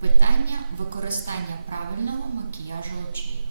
питання використання правильного макіяжу очей.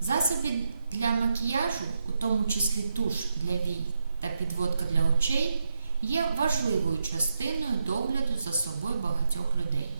Засоби для макіяжу, у тому числі туш для вій та підводка для очей, є важливою частиною догляду за собою багатьох людей.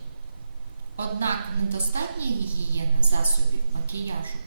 Однак недостатня гігієни засобів макіяжу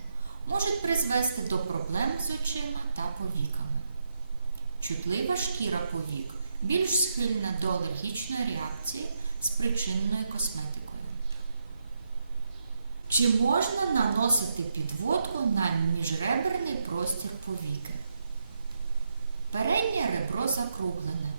можуть призвести до проблем з очима та повіками. Чутлива шкіра повік більш схильна до алергічної реакції, спричиненої косметикою. Чи можна наносити підводку на міжреберний простір повіки? Переднє ребро закруглене.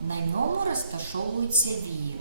На ньому розташовуються вії,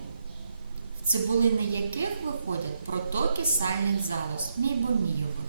цибулини яких виходять протоки сальних залоз мейбомійових,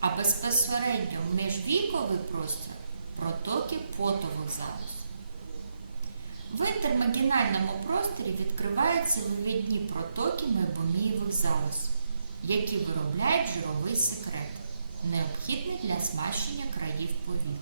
а безпосередньо в міжвіковий простір протоки потових залоз. В інтермагінальному просторі відкриваються вивідні протоки мейбомієвих залоз, які виробляють жировий секрет, необхідний для змащення країв повік.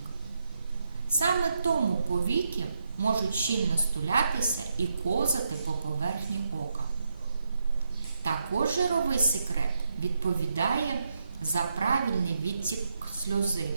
Саме тому повіки можуть щільно стулятися і ковзати по поверхні ока. Також жировий секрет відповідає за правильний відтік сльози.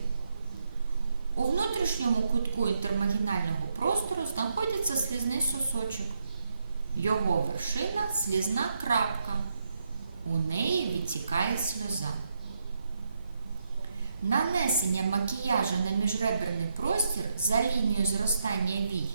У внутрішньому кутку інтермагінального простору знаходиться слізний сосочок. Його вершина слізна крапка. У неї відтікає сльоза. Нанесення макіяжу на міжреберний простір за лінією зростання вій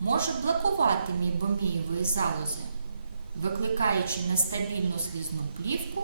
може блокувати мійбомієвої залози, викликаючи нестабільну слізну плівку,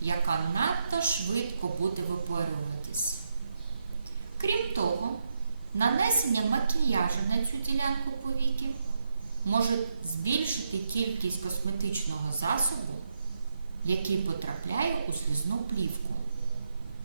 яка надто швидко буде випарюватися. Крім того, нанесення макіяжу на цю ділянку повіки може збільшити кількість косметичного засобу, який потрапляє у слізну плівку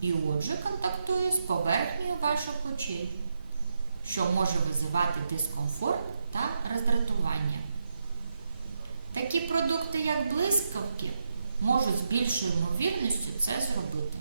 і отже контактує з поверхнею ваших очей, що може визивати дискомфорт та роздратування. Такі продукти, як блискавки, можуть з більшою ймовірністю це зробити.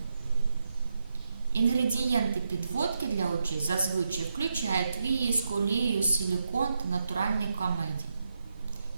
Інгредієнти підводки для очей зазвичай включають віск, олію, силікон та натуральні камеді.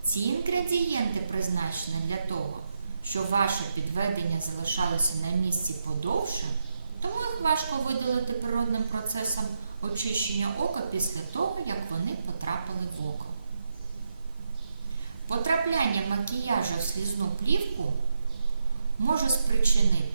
Ці інгредієнти призначені для того, щоб ваше підведення залишалося на місці подовше, тому їх важко видалити природним процесом очищення ока після того, як вони потрапили в око. Потрапляння макіяжу в слізну плівку може спричинити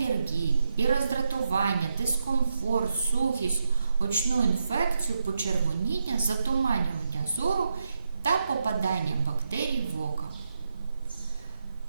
і і роздратування, дискомфорт, сухість, очну інфекцію, почервоніння, затуманювання зору та попадання бактерій в око.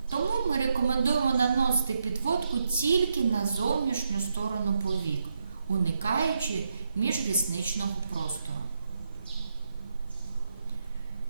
Тому ми рекомендуємо наносити підводку тільки на зовнішню сторону повік, уникаючи міжвісничного простору.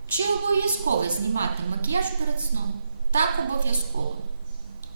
Чи обов'язково знімати макіяж перед сном? Так обов'язково.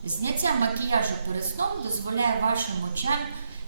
Зняття макіяжу перед сном дозволяє вашим очам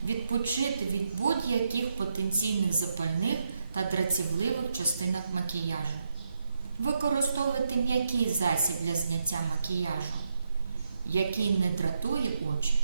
відпочити від будь-яких потенційних запальних та дратівливих частинок макіяжу. Використовувати м'який засіб для зняття макіяжу, який не дратує очі.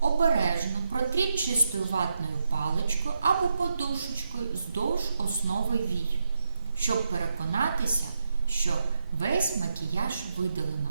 Обережно протріть чистою ватною паличкою або подушечкою вздовж основи вій, щоб переконатися, що весь макіяж видалено.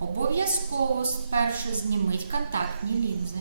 Обов'язково спершу зніміть контактні лінзи.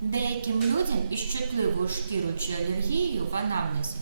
Деяким людям із чутливою шкірою чи алергією в анамнезі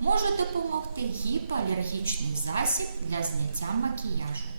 може допомогти гіпоалергічний засіб для зняття макіяжу.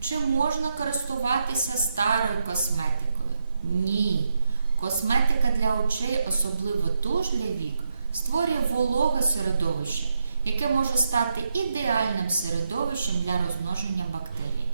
Чи можна користуватися старою косметикою? Ні. Косметика для очей, особливо для вік, створює вологе середовище, яке може стати ідеальним середовищем для розмноження бактерій.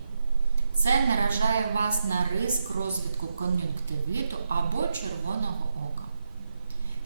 Це наражає вас на риск розвитку кон'юнктивиту або червоного ока.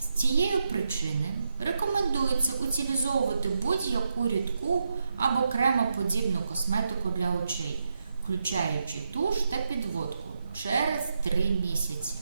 З цієї причини рекомендується утилізовувати будь-яку рідку або кремоподібну косметику для очей, включаючи туш та підводку через 3 місяці.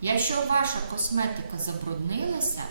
Якщо ваша косметика забруднилася,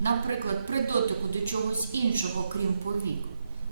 наприклад, при дотику до чогось іншого, крім повік,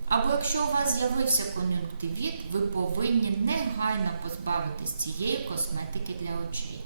або якщо у вас з'явився кон'юнктивіт, ви повинні негайно позбавитись цієї косметики для очей.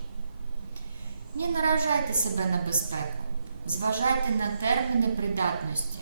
Не наражайте себе на безпеку. Зважайте на терміни придатності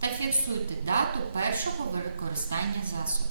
та фіксуйте дату першого використання засобу.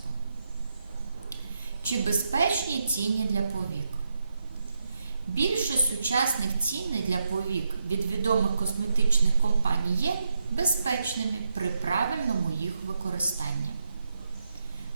Чи безпечні тіні для повік? Більше сучасних тіней для повік від відомих косметичних компаній є безпечними при правильному їх використанні.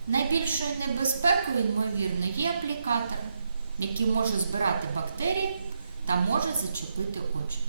Найбільшою небезпекою, ймовірно, є аплікатор, який може збирати бактерії та може зачепити очі.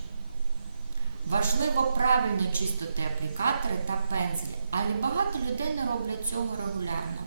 Важливо правильно чистити аплікатори та пензлі, але багато людей не роблять цього регулярно.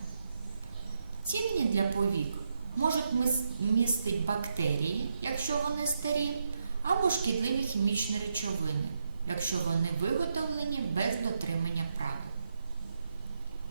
Тіні для повік можуть містити бактерії, якщо вони старі, або шкідливі хімічні речовини, якщо вони виготовлені без дотримання правил.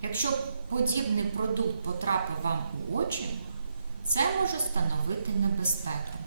Якщо подібний продукт потрапив вам у очі, це може становити небезпеку.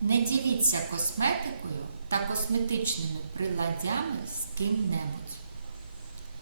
Не діліться косметикою та косметичними приладдями з ким-небудь.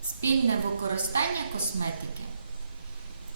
Спільне використання косметики,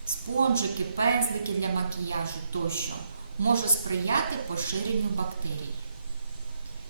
спонжики, пензлики для макіяжу тощо може сприяти поширенню бактерій.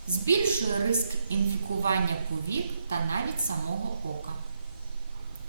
Збільшує ризик інфікування повік та навіть самого ока.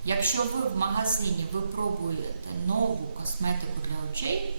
Якщо ви в магазині випробуєте нову косметику для очей,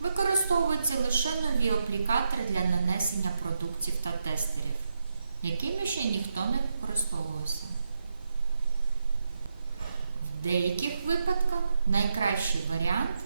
використовуються лише нові аплікатори для нанесення продуктів та тестерів, якими ще ніхто не користувався. В деяких випадках найкращий варіант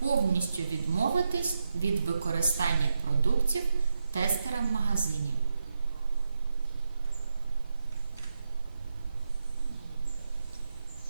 повністю відмовитись від використання продуктів тестера в магазині.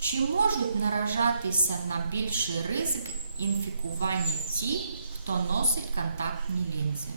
Чи можуть наражатися на більший ризик інфікування ті, хто носить контактні лінзи?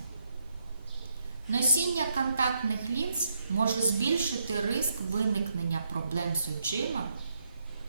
Носіння контактних лінз може збільшити ризик виникнення проблем з очима,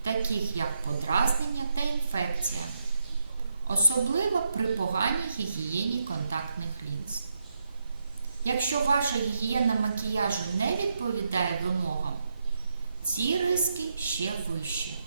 таких як подразнення та інфекція, особливо при поганій гігієні контактних лінз. Якщо ваша гігієна макіяжу не відповідає вимогам, ці риски ще вищі.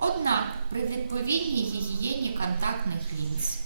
Однак при відповідній гігієні контактних лінз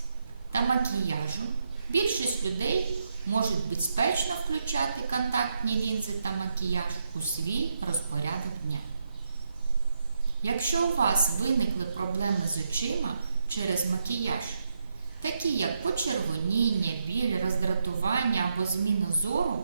та макіяжу більшість людей можуть безпечно включати контактні лінзи та макіяж у свій розпорядок дня. Якщо у вас виникли проблеми з очима через макіяж, такі як почервоніння, біль, роздратування або зміна зору,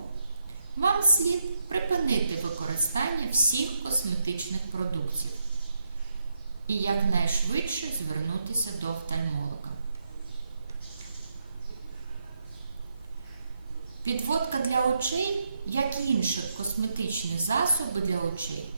вам слід припинити використання всіх косметичних продуктів і якнайшвидше звернутися до офтальмолога. Підводка для очей, як і інші косметичні засоби для очей,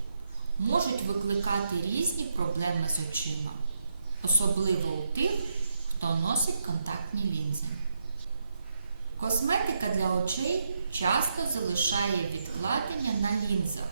можуть викликати різні проблеми з очима, особливо у тих, хто носить контактні лінзи. Косметика для очей часто залишає відкладення на лінзах,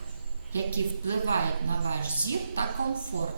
які впливають на ваш зір та комфорт,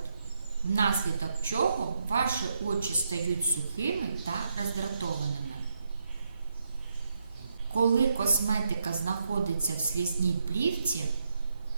внаслідок чого ваші очі стають сухими та роздратованими. Коли косметика знаходиться в слізній плівці,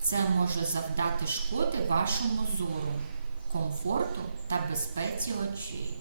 це може завдати шкоди вашому зору, комфорту та безпеці очей.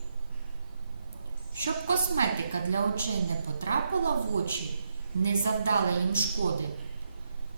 Щоб косметика для очей не потрапила в очі, не завдала їм шкоди,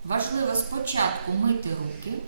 важливо спочатку мити руки,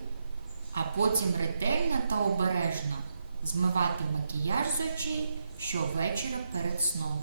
а потім ретельно та обережно змивати макіяж з очей щовечора перед сном.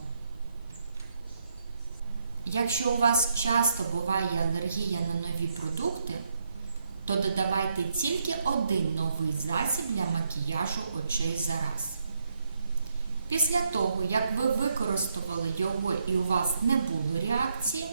Якщо у вас часто буває алергія на нові продукти, то додавайте тільки один новий засіб для макіяжу очей за раз. Після того, як ви використовували його і у вас не було реакції,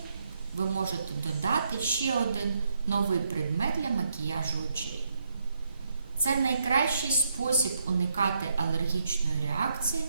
ви можете додати ще один новий предмет для макіяжу очей. Це найкращий спосіб уникати алергічної реакції,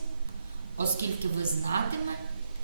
оскільки ви знатиме,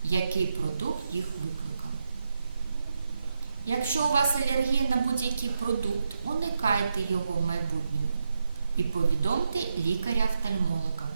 який продукт їх викликав. Якщо у вас алергія на будь-який продукт, уникайте його в майбутньому і повідомте лікаря-офтальмолога,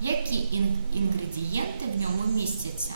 які ін- інгредієнти в ньому містяться,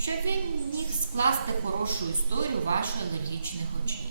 щоб він міг скласти хорошу історію ваших алергічних очей.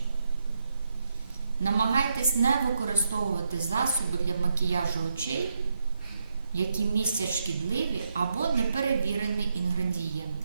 Намагайтесь не використовувати засоби для макіяжу очей, які містять шкідливі або неперевірені інгредієнти.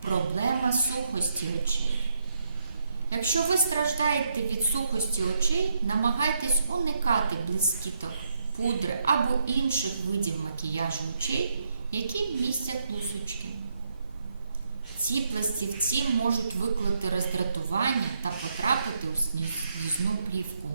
Проблема сухості очей. Якщо ви страждаєте від сухості очей, намагайтесь уникати блискіток, пудри або інших видів макіяжу очей, які містять лусочки. Ці пластівці можуть викликати роздратування та потрапити у слізну плівку.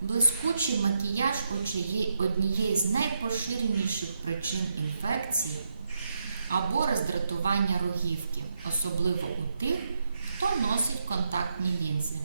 Блискучий макіяж очей є однією з найпоширеніших причин інфекції або роздратування рогівки, особливо у тих, хто носить контактні лінзи.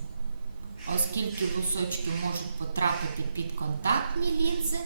Оскільки лусочки можуть потрапити під контактні лінзи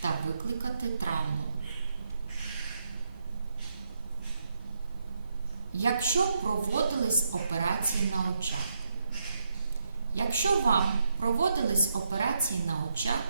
та викликати травму. Якщо проводились операції на очах. Якщо вам проводились операції на очах,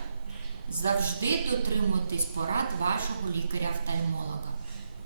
завжди дотримуйтесь порад вашого лікаря-офтальмолога,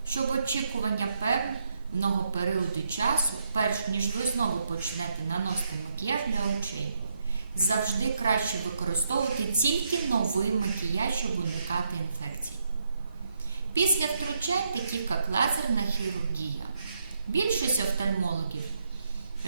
щоб очікування певного періоду часу, перш ніж ви знову почнете наносити макіяж для очей, завжди краще використовувати тільки новий макіяж, щоб уникати інфекцій. Після втручань, такі як лазерна хірургія, більшість офтальмологів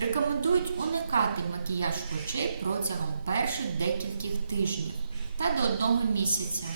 Рекомендують уникати макіяж очей протягом перших декількох тижнів та до одного місяця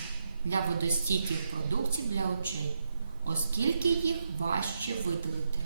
для водостійких продуктів для очей, оскільки їх важче видалити.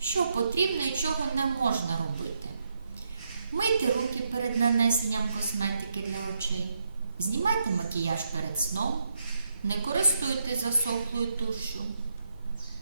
Що потрібно і чого не можна робити? Мийте руки перед нанесенням косметики для очей, знімайте макіяж перед сном, не користуйтесь засохлою тушшю.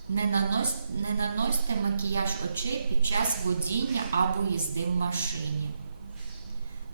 Не, нанось, не наносьте макіяж очей під час водіння або їзди в машині.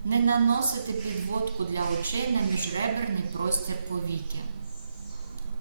Не наносите підводку для очей на міжреберний простір повіки.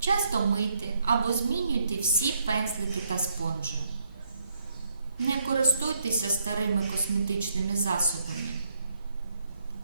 Часто мийте або змінюйте всі пензлики та спонжі. Не користуйтеся старими косметичними засобами.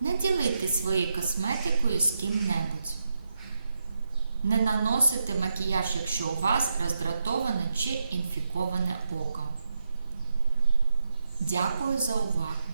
Не ділитесь своєю косметикою з ким-небудь. Не наносити макіяж, якщо у вас роздратоване чи інфіковане око. Дякую за увагу!